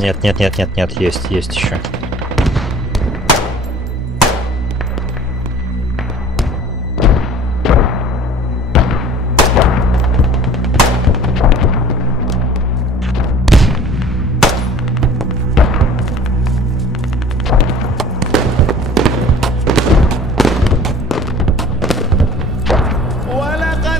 Нет, нет, нет, нет, нет, есть, есть еще.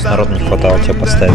просто народу не хватало тебя поставить.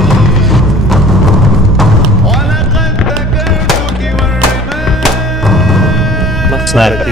Снайпер.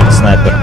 Это снайпер.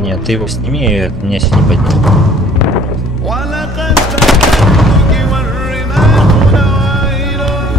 Нет, ты его сними, меня сегодня поднимет.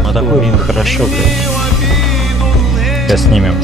Ну, такой им хорошо, блядь. Сейчас снимем.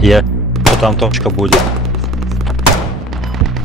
Я... Там точка будет?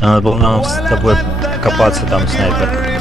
Надо было нам с тобой копаться, там снайпер.